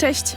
Cześć!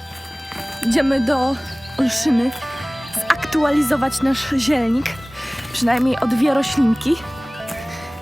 Idziemy do Olszyny zaktualizować nasz zielnik. Przynajmniej o dwie roślinki.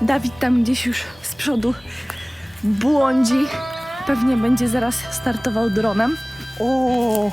Dawid tam gdzieś już z przodu błądzi. Pewnie będzie zaraz startował dronem. O!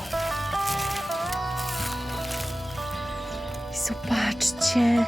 Zobaczcie.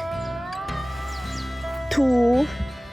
Tu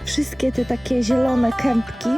wszystkie te takie zielone kępki,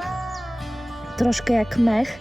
troszkę jak mech,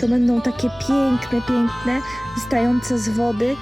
to będą takie piękne, piękne, wystające z wody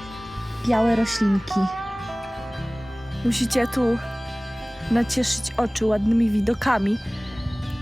białe roślinki. Musicie tu nacieszyć oczy ładnymi widokami,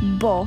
bo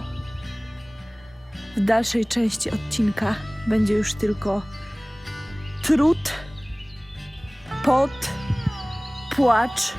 w dalszej części odcinka będzie już tylko trud, pot, płacz,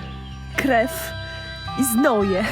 krew i znoje.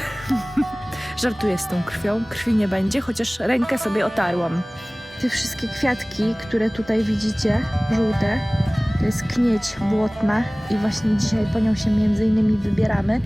Żartuję z tą krwią, krwi nie będzie, chociaż rękę sobie otarłam. Te wszystkie kwiatki, które tutaj widzicie, żółte, to jest knieć błotna i właśnie dzisiaj po nią się między innymi wybieramy,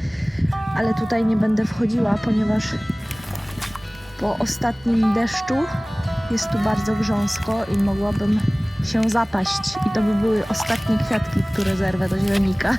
ale tutaj nie będę wchodziła, ponieważ po ostatnim deszczu jest tu bardzo grząsko i mogłabym się zapaść. I to by były ostatnie kwiatki, które zerwę do zielnika.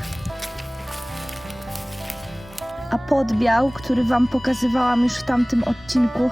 A podbiał, który Wam pokazywałam już w tamtym odcinku,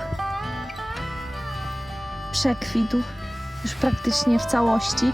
przekwitł już praktycznie w całości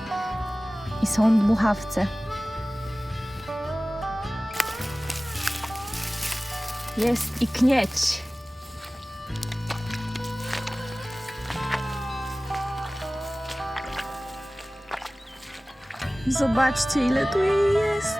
i są dmuchawce. Jest i knieć. Zobaczcie, ile tu jej jest.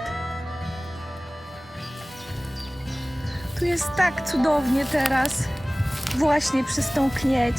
Tu jest tak cudownie teraz. Właśnie przez tą knieć.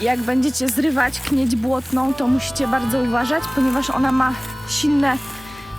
Jak będziecie zrywać knieć błotną, to musicie bardzo uważać, ponieważ ona ma silne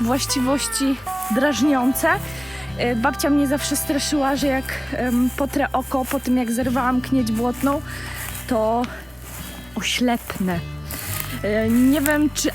właściwości drażniące. E, Babcia mnie zawsze straszyła, że jak potrę oko po tym, jak zerwałam knieć błotną, to oślepnę. E, Nie wiem, czy,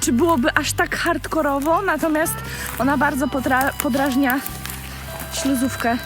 czy byłoby aż tak hardkorowo, natomiast ona bardzo podra- podrażnia śluzówkę,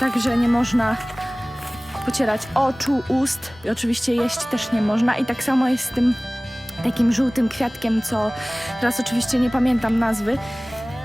także nie można pocierać oczu, ust i oczywiście jeść też nie można. I tak samo jest z tym takim żółtym kwiatkiem, co teraz oczywiście nie pamiętam nazwy,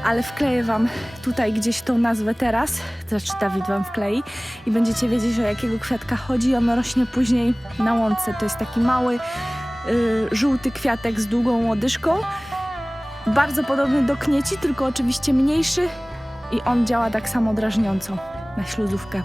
ale wkleję wam tutaj gdzieś tą nazwę teraz, znaczy Dawid wam wklei i będziecie wiedzieć o jakiego kwiatka chodzi. On rośnie później na łące. To jest taki mały, y, żółty kwiatek z długą łodyżką. Bardzo podobny do knieci, tylko oczywiście mniejszy i on działa tak samo drażniąco na śluzówkę.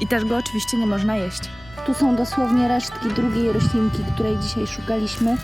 I też go oczywiście nie można jeść. Tu są dosłownie resztki drugiej roślinki, której dzisiaj szukaliśmy.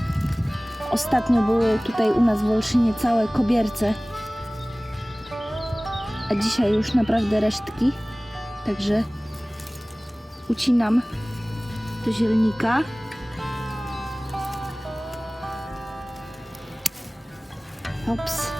Ostatnio były tutaj u nas w Olszynie całe kobierce, a dzisiaj już naprawdę resztki. Także ucinam do zielnika. Ops.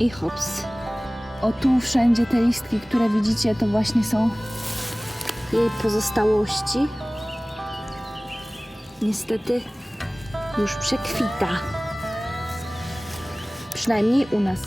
I hops. O tu wszędzie te listki, które widzicie, to właśnie są jej pozostałości. Niestety już przekwita. Przynajmniej u nas.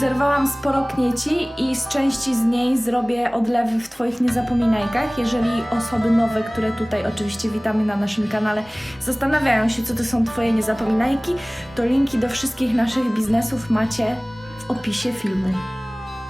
Zerwałam sporo knieci i z części z niej zrobię odlewy w Twoich niezapominajkach. Jeżeli osoby nowe, które tutaj oczywiście witamy na naszym kanale, zastanawiają się, co to są Twoje niezapominajki, to linki do wszystkich naszych biznesów macie w opisie filmu.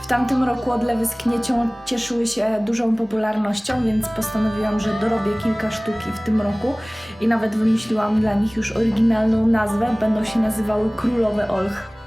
W tamtym roku odlewy z kniecią cieszyły się dużą popularnością, więc postanowiłam, że dorobię kilka sztuki w tym roku i nawet wymyśliłam dla nich już oryginalną nazwę. Będą się nazywały Królowe Olch.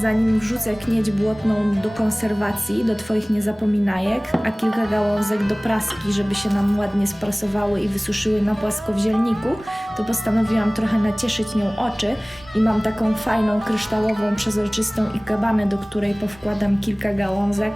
Zanim wrzucę knieć błotną do konserwacji, do Twoich niezapominajek, a kilka gałązek do praski, żeby się nam ładnie sprasowały i wysuszyły na płasko w zielniku, to postanowiłam trochę nacieszyć nią oczy i mam taką fajną, kryształową, przezroczystą ikebanę, do której powkładam kilka gałązek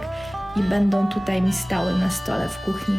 i będą tutaj mi stały na stole w kuchni.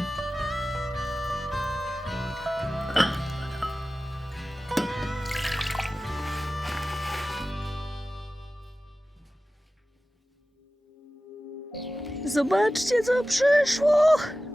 Zobaczcie, co przyszło!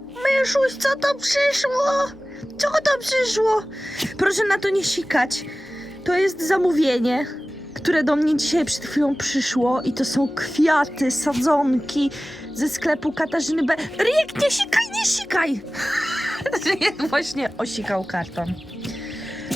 Myszuś, co to przyszło? Co to przyszło? Proszę na to nie sikać. To jest zamówienie. które do mnie dzisiaj przed chwilą przyszło i to są kwiaty, sadzonki ze sklepu Katarzyny B. Ryjek, nie sikaj, nie sikaj! Właśnie osikał karton.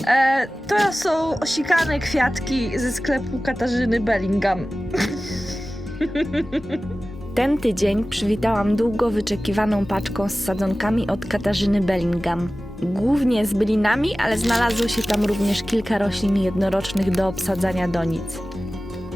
E, to są osikane kwiatki ze sklepu Katarzyny Bellingham. Ten tydzień przywitałam długo wyczekiwaną paczką z sadzonkami od Katarzyny Bellingham. Głównie z bylinami, ale znalazło się tam również kilka roślin jednorocznych do obsadzania donic.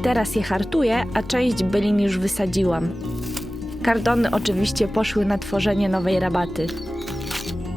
Teraz je hartuję, a część bylin już wysadziłam. Kardony oczywiście poszły na tworzenie nowej rabaty.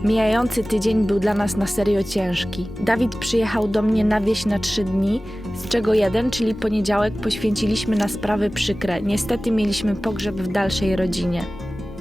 Mijający tydzień był dla nas na serio ciężki. Dawid przyjechał do mnie na wieś na trzy dni, z czego jeden, czyli poniedziałek, poświęciliśmy na sprawy przykre. Niestety mieliśmy pogrzeb w dalszej rodzinie.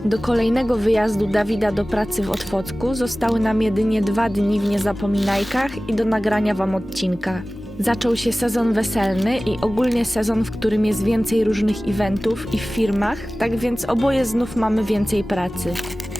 Do kolejnego wyjazdu Dawida do pracy w Otwocku zostały nam jedynie dwa dni w niezapominajkach i do nagrania wam odcinka. Zaczął się sezon weselny i ogólnie sezon, w którym jest więcej różnych eventów i w firmach, tak więc oboje znów mamy więcej pracy.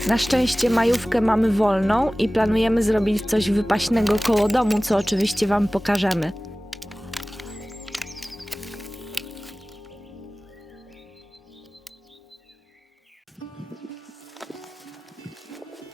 Na szczęście majówkę mamy wolną i planujemy zrobić coś wypaśnego koło domu, co oczywiście wam pokażemy.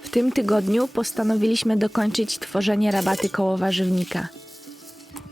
W tym tygodniu postanowiliśmy dokończyć tworzenie rabaty koło warzywnika.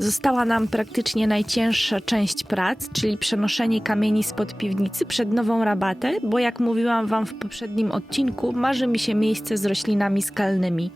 Została nam praktycznie najcięższa część prac, czyli przenoszenie kamieni spod piwnicy przed nową rabatę, bo jak mówiłam Wam w poprzednim odcinku, marzy mi się miejsce z roślinami skalnymi.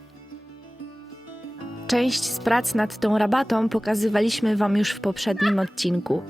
Część z prac nad tą rabatą pokazywaliśmy Wam już w poprzednim odcinku.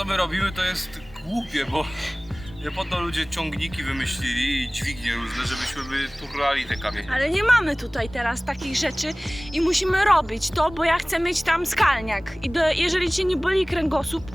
Co my robimy to jest głupie, bo nie po to ludzie ciągniki wymyślili i dźwignie różne, żebyśmy by turlali te kamienie. Ale nie mamy tutaj teraz takich rzeczy i musimy robić to, bo ja chcę mieć tam skalniak. I do, jeżeli cię nie boli kręgosłup,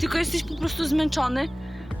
tylko jesteś po prostu zmęczony,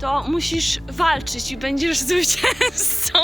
to musisz walczyć i będziesz zwycięzcą.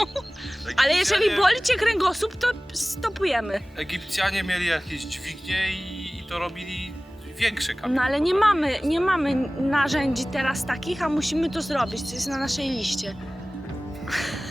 Ale jeżeli boli cię kręgosłup, to stopujemy. Egipcjanie mieli jakieś dźwignie i, i to robili większe kamienie. No ale nie mamy, nie mamy narzędzi teraz takich, a musimy to zrobić, co jest na naszej liście.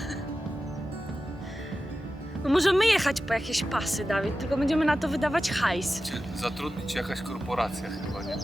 No możemy jechać po jakieś pasy, Dawid, tylko będziemy na to wydawać hajs. Zatrudnić jakaś korporacja chyba, nie?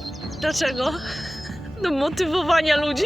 Dlaczego? Do motywowania ludzi?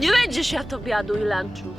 Nie będziesz jadł obiadu i lunchu.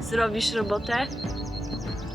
Zrobisz robotę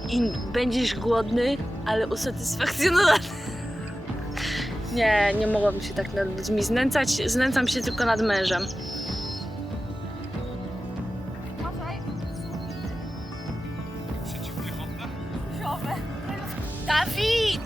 i będziesz głodny, ale usatysfakcjonowany. Nie, nie mogłabym się tak nad ludźmi znęcać. Znęcam się tylko nad mężem. Dawid!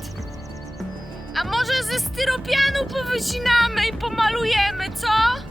A może ze styropianu powycinamy i pomalujemy, co?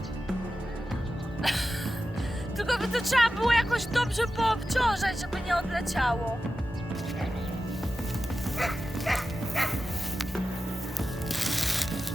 Tylko by to trzeba było jakoś dobrze poobciążać, żeby nie odleciało.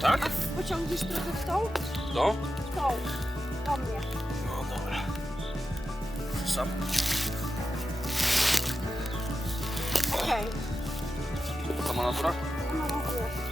Tak? Pociągniesz trochę w tą? No. W tą. Do mnie. No dobra. Sam. Okej. Sama natura? Lasu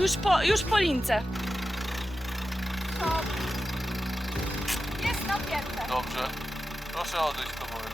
Już po, już po lince. Jest napięte. Dobrze. Proszę odejść kawałek.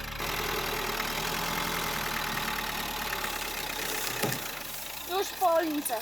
Już po lince.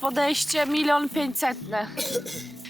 Podejście milion pięćsetne.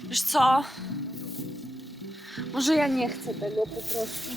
Wiesz co? Może ja nie chcę tego po prostu.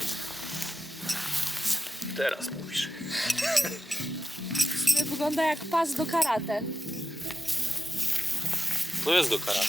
Teraz mówisz. To wygląda jak pas do karate. To jest dokarane.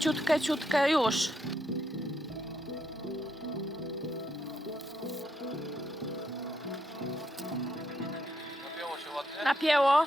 Ciutkę, ciutkę, już. Napięło się ładnie? Napięło.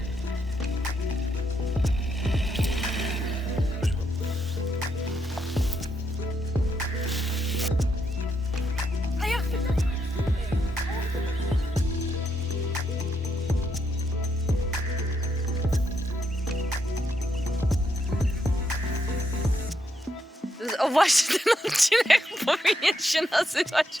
O właśnie ten odcinek powinien się nazywać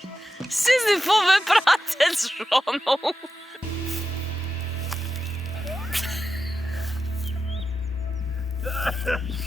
Syzyfowe prace z żoną.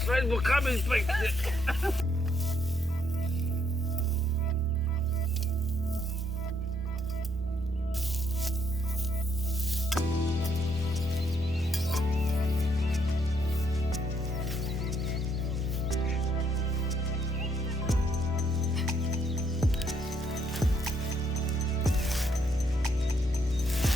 Słuchaj, bo kamień pęknie.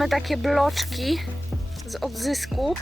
Mamy takie bloczki z odzysku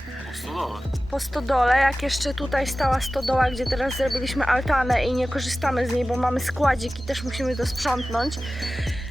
po stodole, jak jeszcze tutaj stała stodoła, gdzie teraz zrobiliśmy altanę i nie korzystamy z niej, bo mamy składzik i też musimy to sprzątnąć.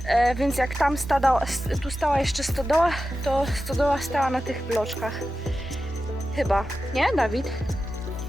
E, więc jak tam stada, tu stała jeszcze stodoła, to stodoła stała na tych bloczkach. Chyba, nie Dawid?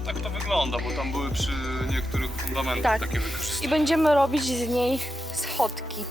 Tak to wygląda, bo tam były przy niektórych fundamentach Tak. takie I wykorzystane. będziemy robić z niej schodki.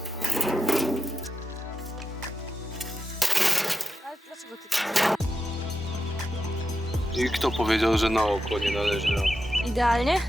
I kto powiedział, że na oko nie należy robić? Idealnie?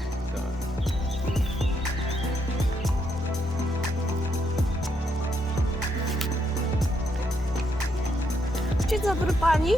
Dzień dobry pani.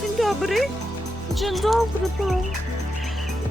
Dzień dobry. Dzień dobry pani.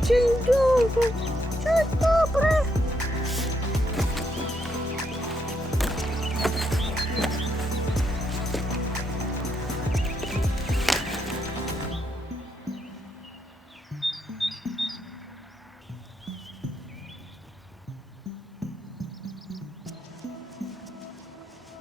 Dzień dobry. Dzień dobry.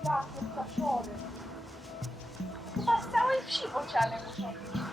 Jakie kaszory. Chyba z całej wsi bociany muszą być.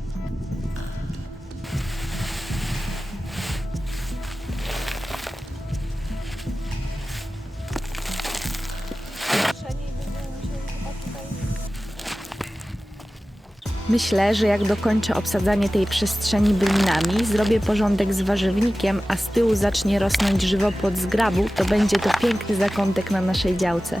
Myślę, że jak dokończę obsadzanie tej przestrzeni bylinami, zrobię porządek z warzywnikiem, a z tyłu zacznie rosnąć żywopłot z grabu, to będzie to piękny zakątek na naszej działce.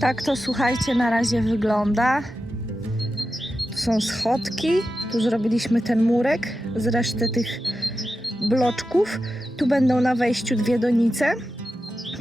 Tak to słuchajcie, na razie wygląda. Tu są schodki, tu zrobiliśmy ten murek z reszty tych bloczków. Tu będą na wejściu dwie donice.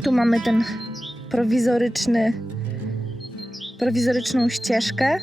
Tu mamy ten prowizoryczny, prowizoryczną ścieżkę.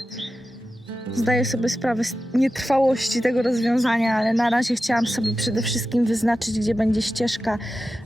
Zdaję sobie sprawę z nietrwałości tego rozwiązania, ale na razie chciałam sobie przede wszystkim wyznaczyć, gdzie będzie ścieżka,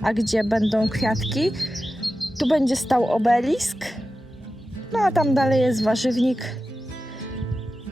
a gdzie będą kwiatki. Tu będzie stał obelisk. No a tam dalej jest warzywnik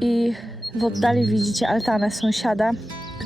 i w oddali widzicie altanę sąsiada,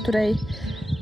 której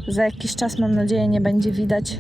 za jakiś czas mam nadzieję nie będzie widać,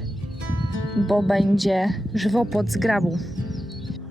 bo będzie żywopłot z grabu.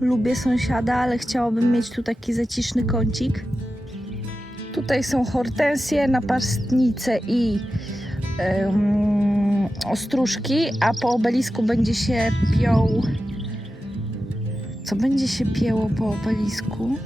Lubię sąsiada, ale chciałabym mieć tu taki zaciszny kącik. Tutaj są hortensje, napastnice i em, ostróżki, a po obelisku będzie się piął co będzie się pieło po obelisku?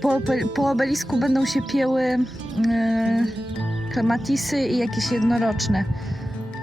Po, po obelisku będą się pieły yy, klematisy i jakieś jednoroczne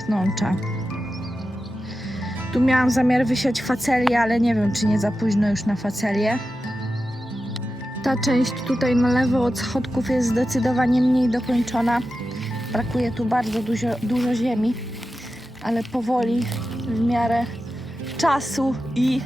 pnącza. Tu miałam zamiar wysiać facelię, ale nie wiem, czy nie za późno już na facelię. Ta część tutaj na lewo od schodków jest zdecydowanie mniej dokończona. Brakuje tu bardzo dużo, dużo ziemi, ale powoli, w miarę czasu i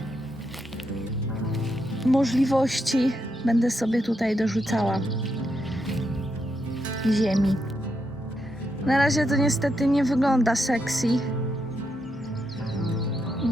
możliwości będę sobie tutaj dorzucała ziemi. Na razie to niestety nie wygląda sexy,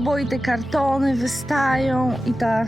bo i te kartony wystają i ta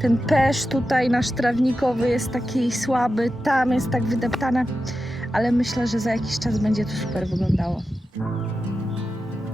Ten pesz tutaj nasz trawnikowy jest taki słaby, tam jest tak wydeptane, ale myślę, że za jakiś czas będzie to super wyglądało.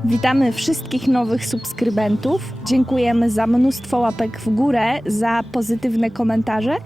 Witamy wszystkich nowych subskrybentów. Dziękujemy za mnóstwo łapek w górę, za pozytywne komentarze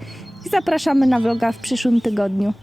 i zapraszamy na vloga w przyszłym tygodniu.